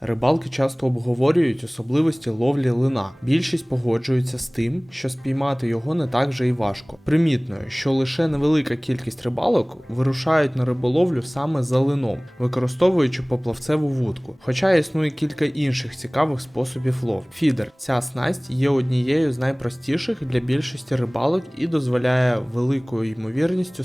Рибалки часто обговорюють особливості ловлі лина. Більшість погоджується з тим, що спіймати його не так же і важко. Примітно, що лише невелика кількість рибалок вирушають на риболовлю саме за лином, використовуючи поплавцеву вудку. Хоча існує кілька інших цікавих способів лов. Фідер ця снасть є однією з найпростіших для більшості рибалок і дозволяє великою ймовірністю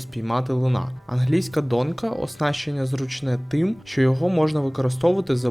спіймати лина. Англійська донка оснащення зручне тим, що його можна використовувати за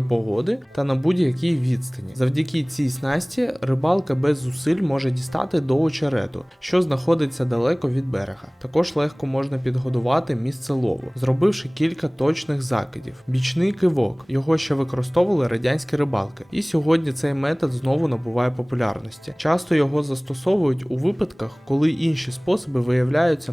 будь-якої погоди та на будь-якій відстані. Завдяки цій снасті рибалка без зусиль може дістати до очерету, що знаходиться далеко від берега. Також легко можна підгодувати місце лову, зробивши кілька точних закидів. Бічний кивок його ще використовували радянські рибалки, і сьогодні цей метод знову набуває популярності. Часто його застосовують у випадках, коли інші способи виявляються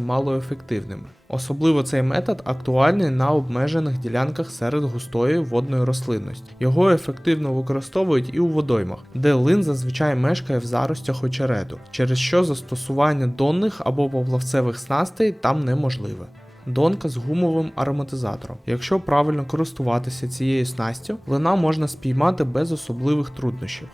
малоефективними. Особливо цей метод актуальний на обмежених ділянках серед густої водної рослинності. Його ефективно використовують і у водоймах, де лин зазвичай мешкає в заростях очерету, через що застосування донних або поплавцевих снастей там неможливе. Донка з гумовим ароматизатором. Якщо правильно користуватися цією снастю, лина можна спіймати без особливих труднощів.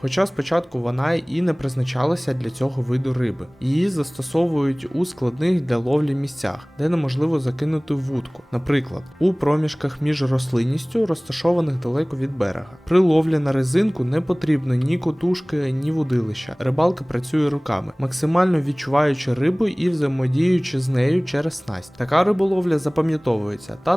Хоча спочатку вона і не призначалася для цього виду риби. Її застосовують у складних для ловлі місцях, де неможливо закинути вудку, наприклад, у проміжках між рослинністю, розташованих далеко від берега. При ловлі на резинку не потрібно ні котушки, ні вудилища. Рибалка працює руками, максимально відчуваючи рибу і взаємодіючи з нею через снасть. Така риболовля запам'ятовується та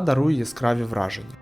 дарує яскраві враження.